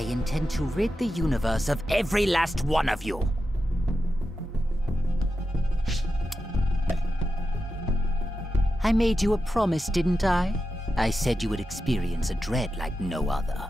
I intend to rid the universe of every last one of you. I made you a promise, didn't I? I said you would experience a dread like no other.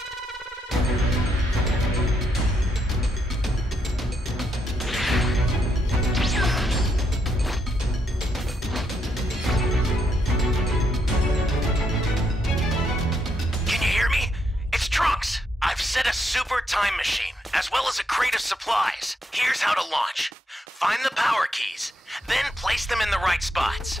Time machine, as well as a crate of supplies. Here's how to launch. Find the power keys, then place them in the right spots.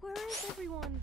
Where is everyone?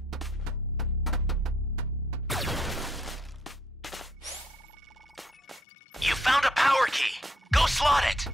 You found a power key. Go slot it.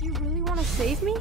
You really want to save me?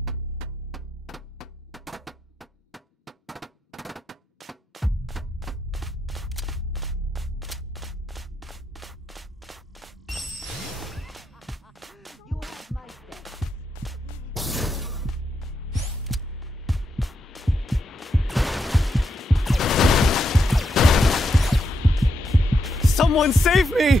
Someone save me!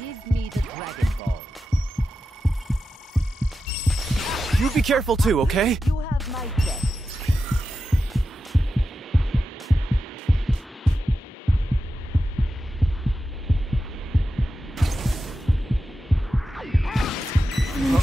Give me the Dragon Ball. You be careful too, okay? You have my death.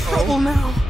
Trouble now.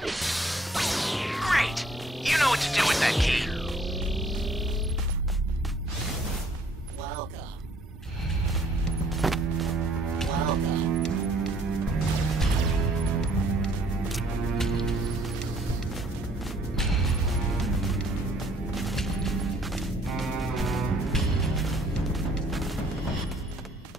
Great! You know what to do with that key.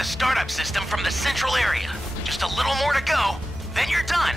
The startup system from the central area. Just a little more to go, then you're done.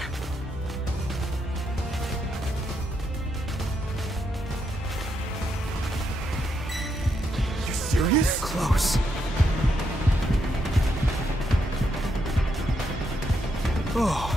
You serious? Close. Oh,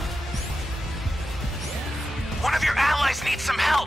One of your allies needs some help.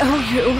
You.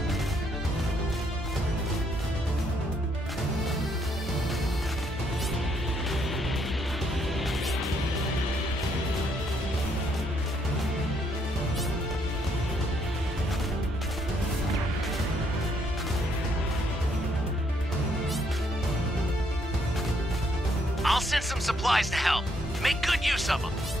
I'll send some supplies to help. Make good use of them.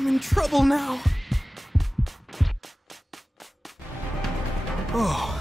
I'm in trouble now. Oh.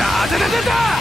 だだだだ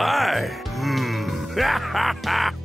Aye. Hmm.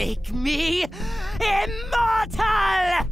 Make me immortal!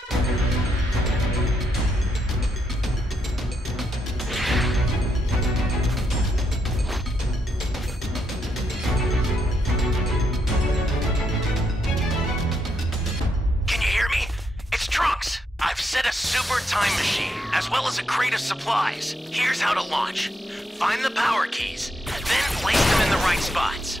Well as a crate of supplies. Here's how to launch. Find the power keys, then place them in the right spots.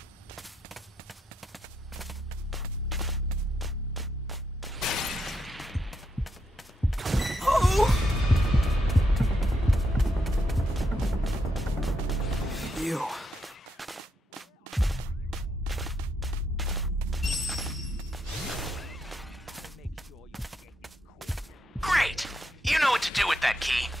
what to do with that key.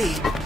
Way!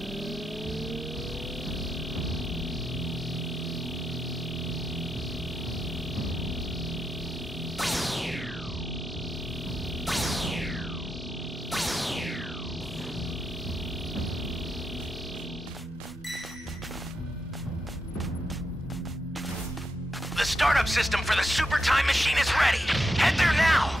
The startup system for the super time machine is ready. Head there now.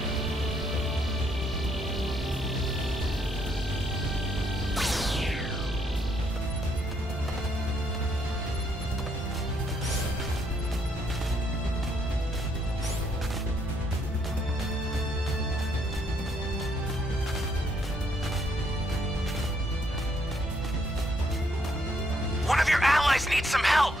Allies some help.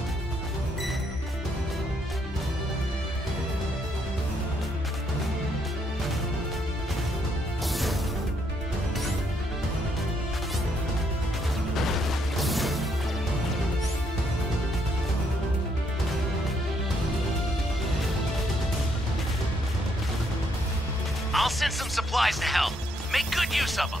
I'll send some supplies to help. Make good use of them.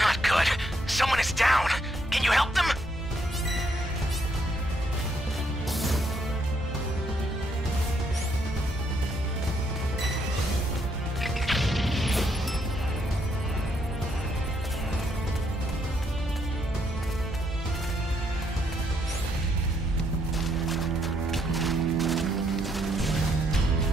Not good. Someone is down. Can you help them?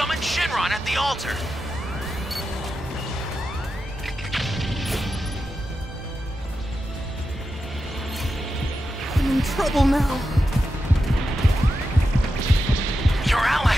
Summon Shenron at the altar. I'm in trouble now. Your ally